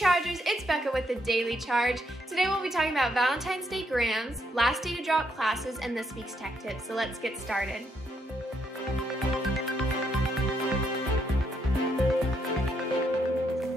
Chargers, it's Becca with the Daily Charge. Today we'll be talking about Valentine's Day grams, last day to drop classes, and this week's tech tips. So let's get started.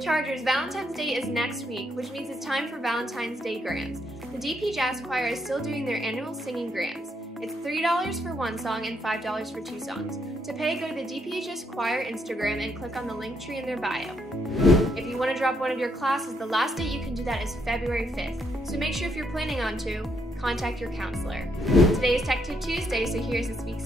Chargers, Valentine's Day is next week, which means it's time for Valentine's Day grams. The DP Jazz Choir is still doing their annual singing grams. It's $3 for one song and $5 for two songs. To pay, go to the DPHS Choir Instagram and click on the link tree in their bio. If you want to drop one of your classes, the last date you can do that is February 5th. So make sure if you're planning on to, contact your counselor. Today is Tech Tip Tuesday, so here's this week's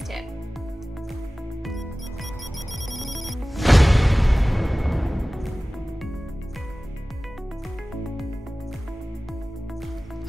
tip.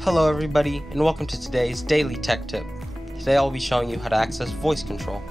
Hello everybody and welcome to today's daily tech tip. Today I'll be showing you how to access voice control.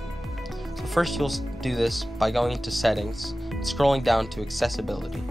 So first you'll do this by going into settings, scrolling down to accessibility.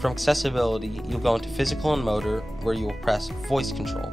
From accessibility you'll go into physical and motor where you will press voice control.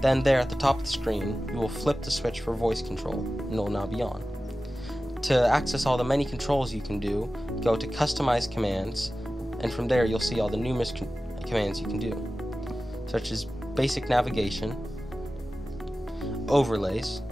Then there at the top of the screen you will flip the switch for voice control and it will now be on. To access all the many controls you can do, go to customize commands and from there you'll see all the numerous commands you can do such as basic navigation, overlays,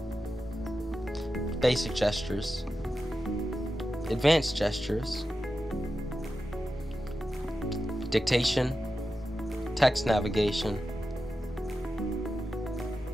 basic gestures, advanced gestures, dictation, text navigation,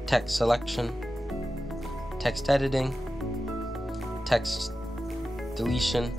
text selection, text editing, text deletion,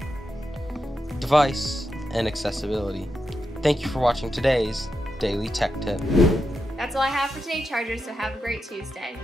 device, and accessibility. Thank you for watching today's Daily Tech Tip. That's all I have for today, Chargers, so have a great Tuesday.